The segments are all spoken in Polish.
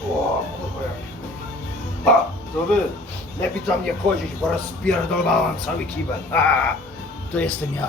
Kurwa, Pa, to wy. Lepiej tam nie chodzić, bo rozpierdolowałem cały kibel. A, to jestem ja.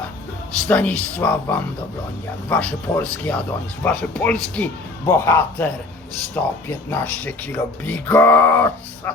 Stanisław Wam Dobroniak, waszy polski Adonis, waszy polski bohater. 115 kilo bigot!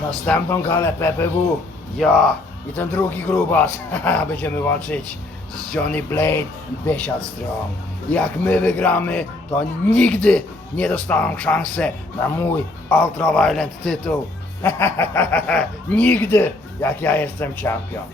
Następną galę PPW, ja i ten drugi grubas będziemy walczyć z Johnny Blade i Besiat Strong. Jak my wygramy, to nigdy nie dostaną szansy na mój ultraviolent tytuł. nigdy, jak ja jestem champion.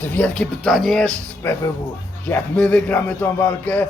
To wielkie pytanie jest z PPW, że jak my wygramy tą walkę,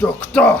to kto?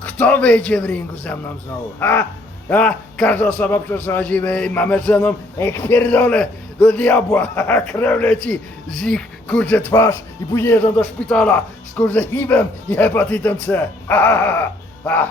Kto wyjdzie w ringu ze mną znowu? A? A? Każda osoba przesadzi i mamy ze mną jak pierdolę do diabła. A krew leci z ich kurczę twarz i później jeżdżą do szpitala z kurczę HIV-em i hepatitą C. Ha. A,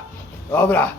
dobra,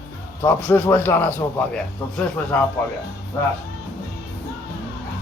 to przyszłość dla nas opowie. To przyszłość nas opowie.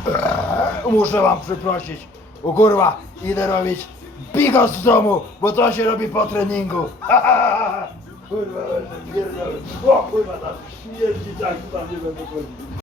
Eee, Muszę wam przeprosić. O kurwa, idę robić bigos w domu, bo to się robi po treningu. Kurwa, że pierdolę. O kurwa, tam śmierdzi tak, tam nie będę chodził.